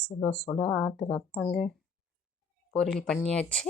சுட சுட ஆட்டு ரத்தங்க பொரியல் பண்ணியாச்சு.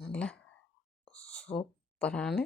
நல்லா சூப்பரான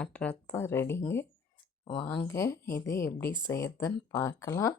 ஆட்டு ரத்தம் ரெடிங்க. வாங்க இது எப்படி செய்யறதுன்னு பார்க்கலாம்.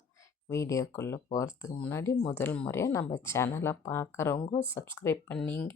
வீடியோக்குள்ளே போகிறதுக்கு முன்னாடி முதல் முறையாக நம்ம சேனலை பார்க்குறவங்க சப்ஸ்கிரைப் பண்ணிங்க.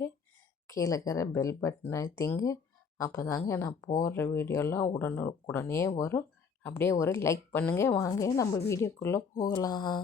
கீழே இருக்கிற பெல் பட்டன் அழுத்திங்க. அப்போ தாங்க நான் போடுற வீடியோலாம் உடனுக்குடனே வரும். அப்படியே ஒரு லைக் பண்ணுங்கள் வாங்க நம்ம வீடியோக்குள்ளே போகலாம்.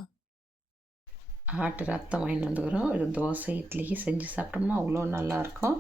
ஆட்டு ரத்தம் வாங்கிட்டு வந்துக்கிறோம். இது தோசை இட்லிக்கு செஞ்சு சாப்பிட்டோம்னா அவ்வளோ நல்லாயிருக்கும்.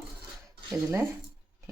இதில்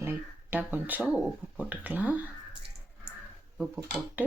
லைட்டாக கொஞ்சம் உப்பு போட்டுக்கலாம். உப்பு போட்டு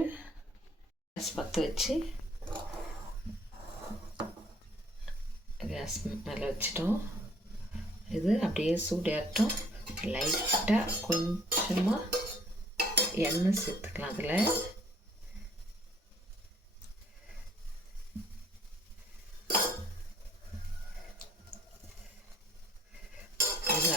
கேஸ் பற்ற வச்சு கேஸ் மேலே வச்சிட்டோம். இது அப்படியே சூடாகட்டும் லைட்டாக கொஞ்சமாக எண்ணெய் சேர்த்துக்கலாம் அதில்.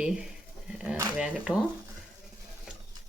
அது வேகட்டும்.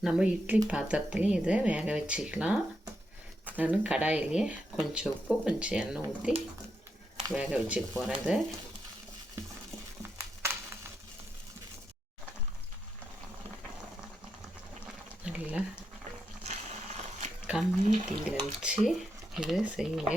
நம்ம இட்லி பாத்திரத்துலேயும் இதை வேக வச்சுக்கலாம். நான் கடாயிலேயே கொஞ்சம் உப்பு கொஞ்சம் எண்ணெய் ஊற்றி வேக வச்சுக்க போகிறேன் நல்லா கம்மி தீயில் வச்சு இதை செய்யுங்க.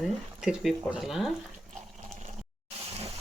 அது திருப்பி போடலாம்.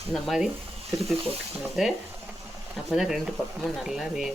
இந்த மாதிரி திருப்பி போட்டுக்கணும் அப்போ தான் ரெண்டு பக்கமும் நல்லா வே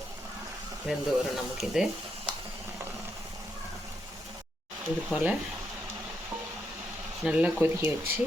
வெந்து வரும் நமக்கு இது இது போல் நல்லா கொதிக்க வச்சு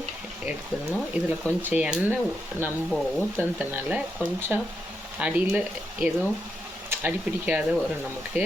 எடுத்துக்கணும். இதில் கொஞ்சம் எண்ணெய் நம்ம ஊற்றுனதுனால கொஞ்சம் அடியில் எதுவும் அடிப்பிடிக்காத வரும் நமக்கு.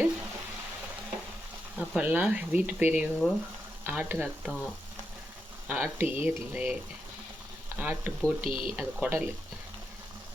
அப்போல்லாம் வீட்டு பெரியவங்க ஆட்டு ரத்தம் ஆட்டு ஈரல் ஆட்டு போட்டி அது குடல்.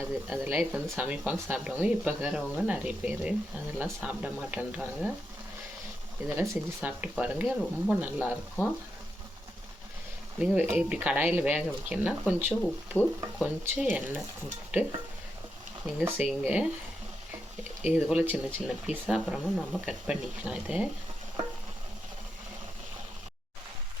அது அதெல்லாம் இப்போ வந்து சமைப்பாங்க சாப்பிடுவாங்க. இப்போ இருக்கிறவங்க நிறைய பேர் அதெல்லாம் சாப்பிட மாட்டேன்றாங்க. இதெல்லாம் செஞ்சு சாப்பிட்டு பாருங்கள் ரொம்ப நல்லாயிருக்கும் நீங்கள் இப்படி கடாயில் வேக வைக்கணும்னா கொஞ்சம் உப்பு கொஞ்சம் எண்ணெய் விட்டு நீங்கள் செய்யுங்க. இது போல் சின்ன சின்ன பீஸாக அப்புறமா நம்ம கட் பண்ணிக்கலாம் இதை.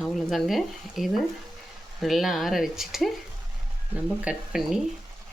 அவ்வளோதாங்க. இது நல்லா ஆற வச்சுட்டு நம்ம கட் பண்ணி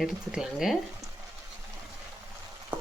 எடுத்துக்கலாங்க.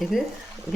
இது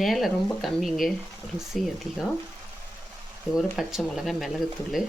வேலை ரொம்ப கம்மிங்க. ருசி அதிகம். இது ஒரு பச்சை மிளகா மிளகுத்தூள்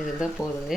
இருந்தால் போதுங்க.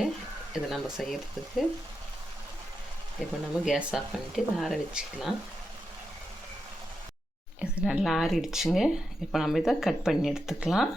இதை நம்ம செய்கிறதுக்கு இப்போ நம்ம கேஸ் ஆஃப் பண்ணிவிட்டு இதை ஆற வச்சுக்கலாம். இது நல்லா ஆறிடுச்சுங்க. இப்போ நம்ம இதை கட் பண்ணி எடுத்துக்கலாம்.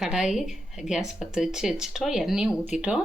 கடாயி கேஸ் பற்ற வச்சு வச்சுட்டோம் எண்ணெயும் ஊற்றிட்டோம்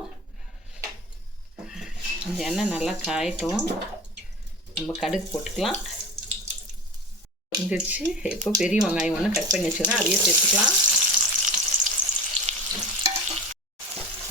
அந்த எண்ணெய் நல்லா காயட்டும். நம்ம கடுகு போட்டுக்கலாம். வந்துடுச்சு இப்போ பெரிய வெங்காயம் ஒன்று கட் பண்ணி வச்சுக்கிறேன். அதையே சேர்த்துக்கலாம்.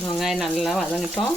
வெங்காயம் நல்லா வதங்கட்டும்.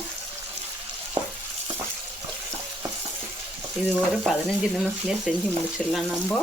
இது ஒரு பதினஞ்சு நிமிஷத்துலேயே செஞ்சு முடிச்சிடலாம் நம்ம.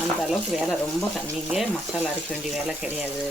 அந்த அளவுக்கு வேலை ரொம்ப கம்மிங்க. மசாலா அரைக்க வேண்டிய வேலை கிடையாது.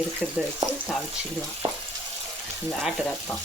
இருக்கிறத வச்சு தாளிச்சிக்கலாம் இந்த ஆட்டு ரத்தம்.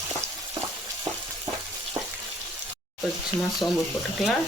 கொஞ்சமாக சோம்பு போட்டுக்கலாம்.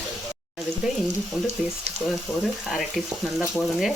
அது கூட இஞ்சி பூண்டு பேஸ்ட்டு ஒரு அரை டீஸ்பூன் இருந்தால் போதுங்க.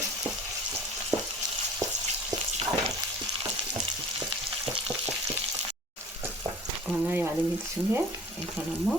வெங்காயம் அழிஞ்சிடுச்சுங்க இப்போ நம்ம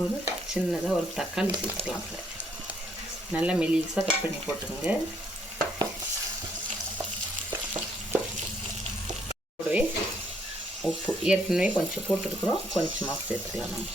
ஒரு சின்னதாக ஒரு தக்காளி சேர்த்துக்கலாம். நல்லா மெலிசாக கட் பண்ணி போட்டுருங்க கூடவே உப்பு ஏற்கனவே கொஞ்சம் போட்டுருக்குறோம். கொஞ்சமாக சேர்த்துக்கலாம் நம்ம.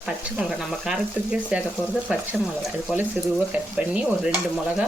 பச்சை மிளகா நம்ம காரத்துக்கு சேர்க்க போகிறது பச்சை மிளகா இது போல் சிறுவாக கட் பண்ணி ஒரு ரெண்டு மிளகா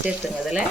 சேர்த்துங்க அதில்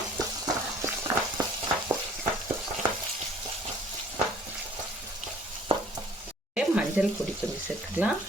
மஞ்சள் பொடி கொஞ்சம் சேர்த்துக்கலாம்.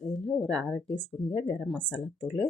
இதில் ஒரு அரை டீஸ்பூனுங்க கரம் மசாலா தூள்.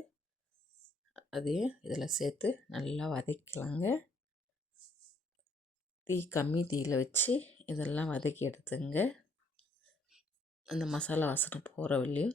அதையும் இதில் சேர்த்து நல்லா வதக்கலாங்க. தீ கம்மி தீயில் வச்சு இதெல்லாம் வதக்கி எடுத்துங்க. அந்த மசாலா வாசனை போகிற வழியும்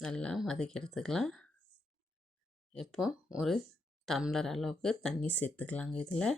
நல்லா வதக்கி எடுத்துக்கலாம். இப்போ ஒரு டம்ளர் அளவுக்கு தண்ணி சேர்த்துக்கலாங்க இதில்.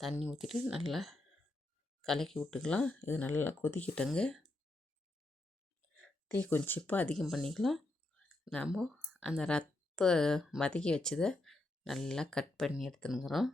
தண்ணி ஊற்றிட்டு நல்லா கலக்கி விட்டுக்கலாம். இது நல்லா கொதிக்கிட்டங்க. தீ கொஞ்சம் இப்போ அதிகம் பண்ணிக்கலாம். நாம் அந்த ரத்த வதக்கி வச்சதை நல்லா கட் பண்ணி எடுத்துனுங்கிறோம்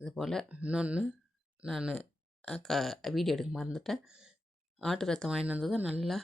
இது போல் இன்னொன்று நான் க வீடியோ எடுக்க மறந்துட்டேன். ஆட்டு ரத்தம் வாங்கிட்டு வந்ததை நல்லா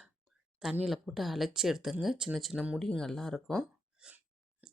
தண்ணியில் போட்டு அழைச்சி எடுத்துங்க. சின்ன சின்ன முடிங்கள்லாம் இருக்கும்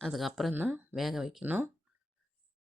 அதுக்கப்புறம் தான் வேக வைக்கணும்.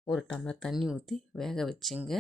ஒரு டம்ளர் தண்ணி ஊற்றி வேக வச்சுங்க.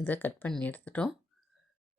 இதை கட் பண்ணி எடுத்துட்டோம்.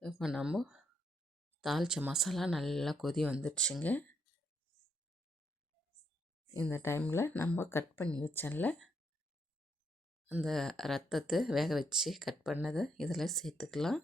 இப்போ நம்ம தாளித்த மசாலா நல்லா கொதி வந்துடுச்சுங்க. இந்த டைமில் நம்ம கட் பண்ணி வச்சல அந்த ரத்தத்தை வேக வச்சு கட் பண்ணதை இதில் சேர்த்துக்கலாம்.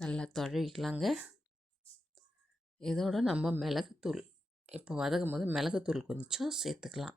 நல்லா தொழவிக்கலாங்க. இதோட நம்ம மிளகுத்தூள் இப்போ வதக்கும் போது மிளகுத்தூள் கொஞ்சம் சேர்த்துக்கலாம்.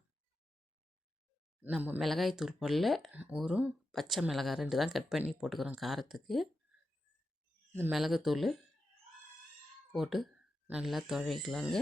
நம்ம மிளகாய் தூள் போடல ஒரு பச்சை மிளகாய் ரெண்டு தான் கட் பண்ணி போட்டுக்கிறோம் காரத்துக்கு. இந்த மிளகுத்தூள் போட்டு நல்லா துவைக்கலாங்க.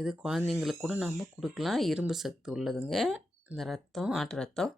இது குழந்தைங்களுக்கு கூட நம்ம கொடுக்கலாம். இரும்பு சத்து உள்ளதுங்க. இந்த ரத்தம் ஆட்டு ரத்தம்.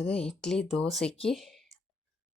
இது இட்லி தோசைக்கு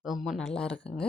ரொம்ப நல்லா இருக்குங்க.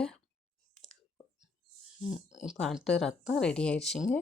இப்போ ஆட்டு ரத்தம் ரெடி ஆயிடுச்சுங்க.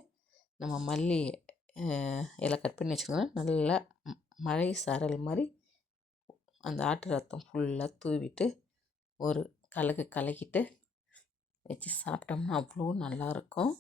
நம்ம மல்லி எல்லாம் கட் பண்ணி வச்சுக்கோங்க நல்லா மழை சாரல் மாதிரி அந்த ஆட்டு ரத்தம் ஃபுல்லாக தூவிட்டு ஒரு கலக்கு கலக்கிட்டு வச்சு சாப்பிட்டோம்னா அவ்வளோ நல்லாயிருக்கும்.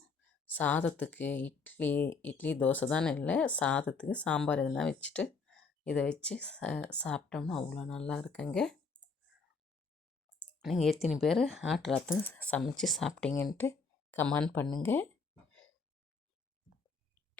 சாதத்துக்கு இட்லி இட்லி தோசை தான் இல்லை சாதத்துக்கு சாம்பார் இதெல்லாம் வச்சுட்டு இதை வச்சு சா சாப்பிட்டோம்னா அவ்வளோ நல்லா இருக்குங்க நீங்கள் எத்தனை பேர் ஆட்டு ரத்தம் சமைச்சு சாப்பிட்டீங்கன்ட்டு கமெண்ட் பண்ணுங்கள்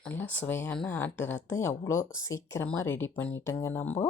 நல்லா சுவையான ஆட்டு ரத்தம் எவ்வளோ சீக்கிரமாக ரெடி பண்ணிட்டோங்க நம்ம.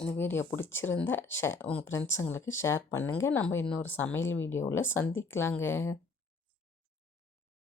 இந்த வீடியோ பிடிச்சிருந்தா ஷே உங்கள் ஃப்ரெண்ட்ஸுங்களுக்கு ஷேர் பண்ணுங்கள் நம்ம இன்னொரு சமையல் வீடியோவில் சந்திக்கலாங்க.